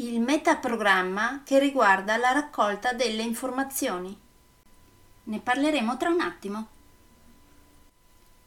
il metaprogramma che riguarda la raccolta delle informazioni. Ne parleremo tra un attimo.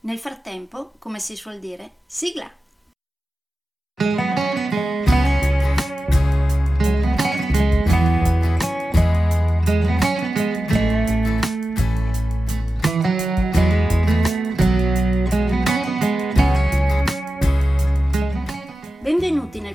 Nel frattempo, come si suol dire, sigla!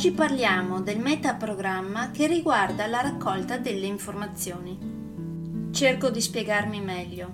Oggi parliamo del metaprogramma che riguarda la raccolta delle informazioni. Cerco di spiegarmi meglio.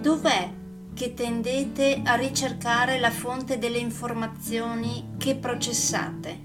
Dov'è che tendete a ricercare la fonte delle informazioni che processate?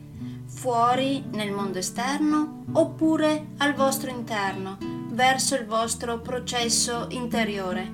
Fuori nel mondo esterno oppure al vostro interno, verso il vostro processo interiore?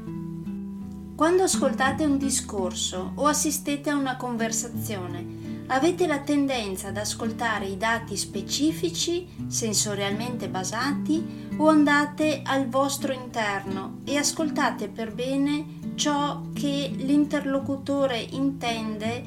Quando ascoltate un discorso o assistete a una conversazione, avete la tendenza ad ascoltare i dati specifici, sensorialmente basati, o andate al vostro interno e ascoltate per bene ciò che l'interlocutore intende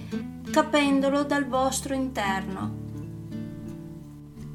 capendolo dal vostro interno.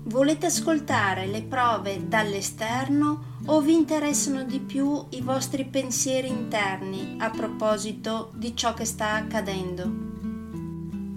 Volete ascoltare le prove dall'esterno o vi interessano di più i vostri pensieri interni a proposito di ciò che sta accadendo?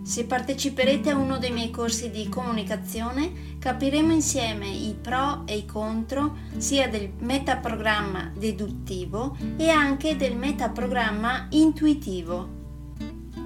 Se parteciperete a uno dei miei corsi di comunicazione, capiremo insieme i pro e i contro sia del metaprogramma deduttivo e anche del metaprogramma intuitivo.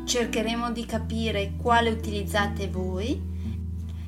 Cercheremo di capire quale utilizzate voi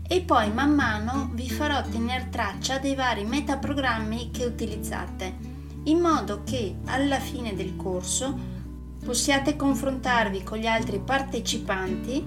e poi man mano vi farò tenere traccia dei vari metaprogrammi che utilizzate, in modo che alla fine del corso possiate confrontarvi con gli altri partecipanti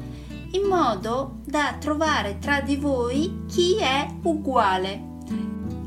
in modo da trovare tra di voi chi è uguale.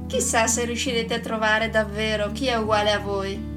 Chissà se riuscirete a trovare davvero chi è uguale a voi.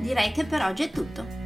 Direi che per oggi è tutto.